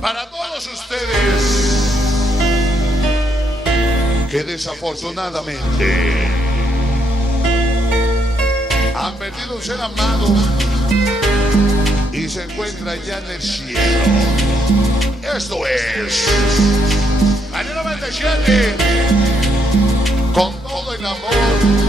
Para todos ustedes que desafortunadamente han perdido un ser amado y se encuentra ya en el cielo. Esto es Año 97 con todo el amor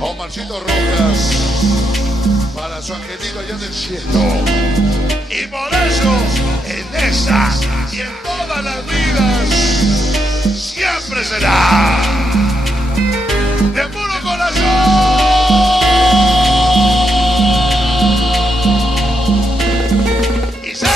Omarcito Rojas su angelito allá en el cielo. Y por eso en esa y en todas las vidas siempre será de puro corazón. Y sé,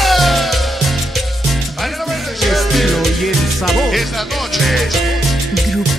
97 Estilo y el sabor. esta noche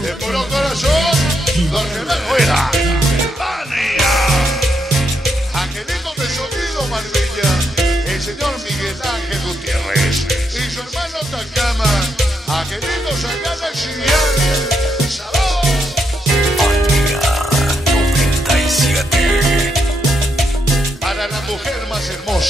de puro corazón, los que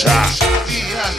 más hermosa,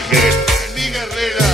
mi guerrera,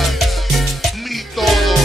mi todo,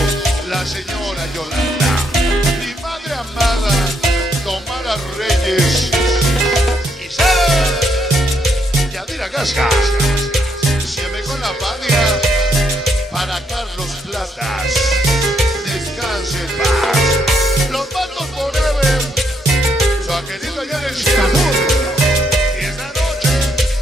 la señora Yolanda, mi madre amada, Tomara Reyes, Isabel, Yadira Gasca,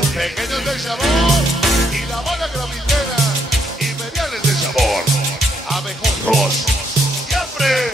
pequeños del sabor y la bola gravitera, imperiales de sabor, abejorros, siempre.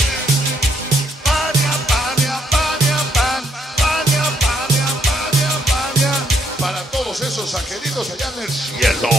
Pania, pania, pania, pan, pania, pania, pania, pania, para todos esos angelitos allá en el cielo.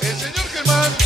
El señor Germán,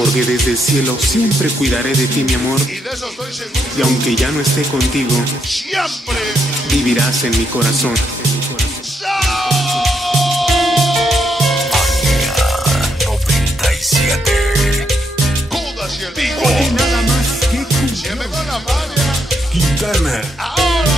Porque desde el cielo siempre cuidaré de ti, mi amor. Y de eso estoy seguro. Y aunque ya no esté contigo, Siempre. vivirás en mi corazón. 97. Judas y el Vigo. Nada más que Siempre con la Fania. Quintana. Ahora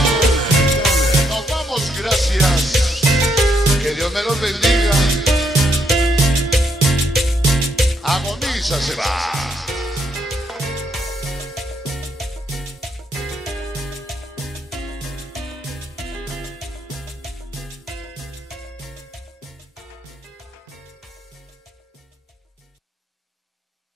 nos vamos, gracias. Que Dios me los bendiga. Agoniza se va.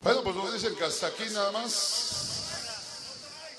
Bueno, pues nos dicen que hasta aquí nada más.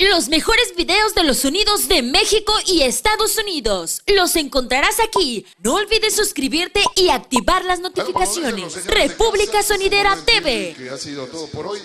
Los mejores videos de los sonidos de México y Estados Unidos. Los encontrarás aquí. No olvides suscribirte y activar las notificaciones. República Sonidera TV. Que ha sido todo por hoy.